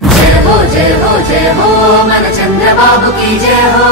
जय हो जय हो जय हो मन चंद्र बाबू की जय हो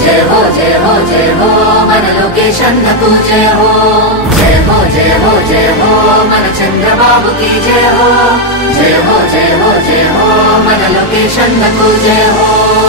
जय हो जय हो जय हो मन लोकेश को जय हो जय हो जय हो जय हो मन चंद्र बाबू की जय हो जय हो जय हो जय हो मन लोकेश को जय हो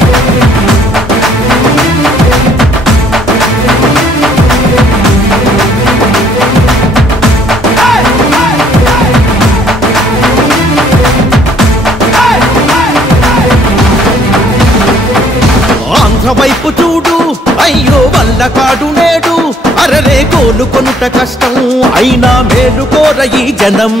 ఆంధ్ర వైపు చూడు. అయ్యో వల్ల కాడు నేడు. అరరే కోలుకొనుట కష్టం. అయినా మేలు కోర ఈ జనం.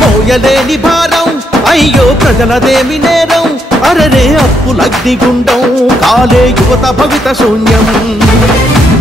మోయలేని భారం. అయ్యో ప్రజలదేమి నేరం. అరరే అప్పులగ్నిగుండం కాలే యువత భవిత శూన్యం.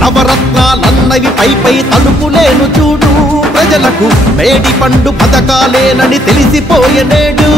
నవరత్నాలన్నవి పై పై తలుపులేను చూడు. ప్రజలకు మేడి పండు పథకాలేనని తెలిసిపోయే నేడు.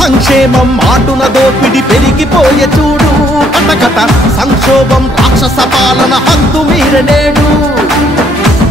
సంక్షేమం మాటున దోపిడి పెరిగిపోయే చూడు. కటకట సంక్షోభం రాక్షస పాలన హద్దు మీరనేడు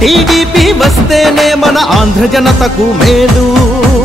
టీడీపీ వస్తేనే మన ఆంధ్ర జనతకు మేలు.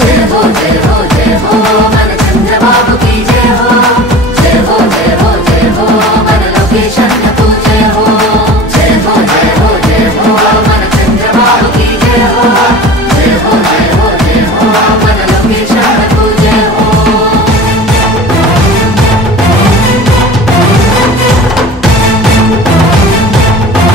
జయ హో జయ హో జయ హో మన చంద్రబాబుకి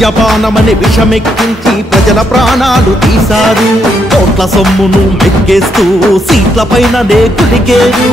మద్యపానమని విషమెక్కించి ప్రజల ప్రాణాలు తీశారు. కోట్ల సొమ్మును మెక్కేస్తూ సీట్ల పైన కులికేరు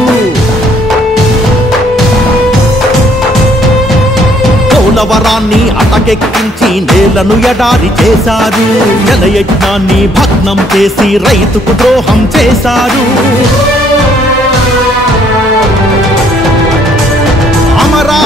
కౌలవరాన్ని అటకెక్కించి నేలను ఎడారి చేశారు. జలయజ్ఞాన్ని భగ్నం చేసి రైతుకు ద్రోహం చేశారు.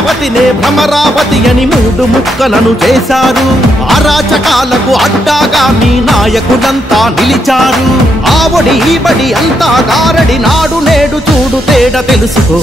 అమరావతినే భ్రమరావతి అని మూడు ముక్కలను చేశారు. అరాచకాలకు అడ్డాగా మీ నాయకులంతా నిలిచారు. ఆవడి ఈబడి అంతా గారడి నాడు నేడు చూడు తేడ తెలుసుకో.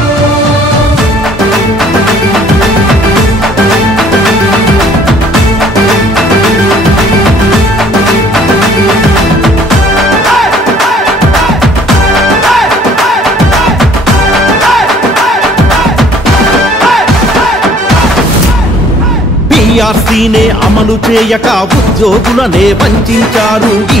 పిఆర్సీనే అమలు చేయక ఉద్యోగులనే వంచారు. ఈ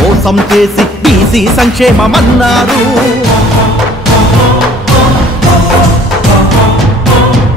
మోసం చేసి బీసీ సంక్షేమమన్నారు.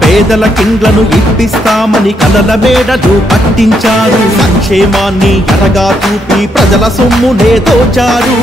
పేదల కిండ్లను ఇప్పిస్తామని కలల మేడలు పట్టించారు. సంక్షేమాన్ని ఎరగా చూపి ప్రజల సొమ్మునే దోచారు.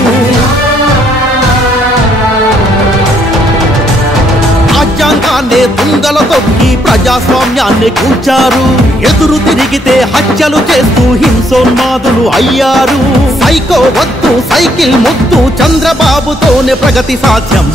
రాజ్యాంగాన్ని తుంగల తొక్కి ప్రజాస్వామ్యాన్ని కూల్చారు. ఎదురు తిరిగితే హత్యలు చేస్తూ హింసోన్మాదులు అయ్యారు. సైకో వత్తు సైకిల్ ముత్తు చంద్రబాబుతోనే ప్రగతి సాధ్యం.